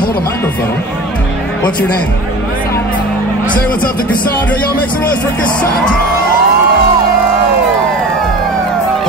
gonna hold a microphone. What's your name? Say what's up to Casondra. Y'all make some noise for Casondra.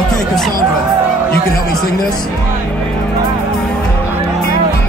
Okay, Casondra, you can help me sing this?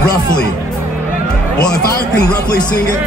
Roughly. Well, if I can roughly sing it,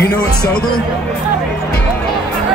you know it's sober?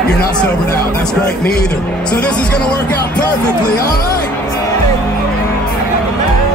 You're not sobered out. That's great. Me either. So this is going to work out perfectly. All right.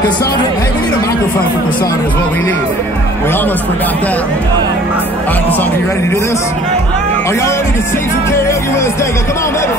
Casondra, hey, we need a microphone for Casondra is what we need. We almost forgot that. All right, Casondra, you ready to do this? Are y'all ready to sing some karaoke with us, Dega? Come on, baby.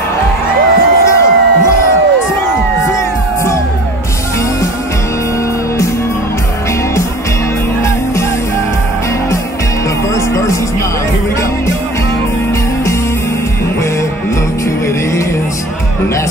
Verse is mine. Here we go.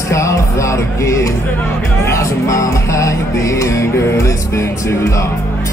Last call out again. How's your mama? How you been? Girl, it's been too long.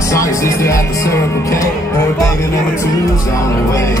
Saw your sister at the Circle K. Her baby number two's on the way.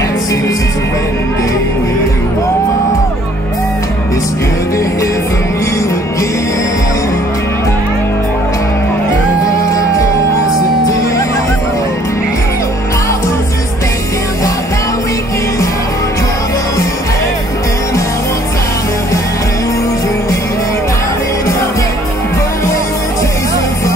Hadn't seen her since the wedding day. Where you are, mom?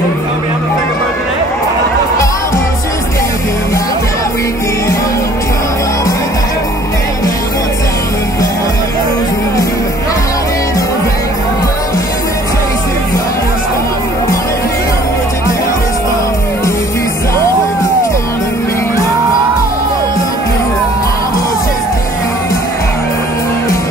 About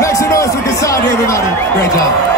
Make some noise for Casondra, everybody. Great job.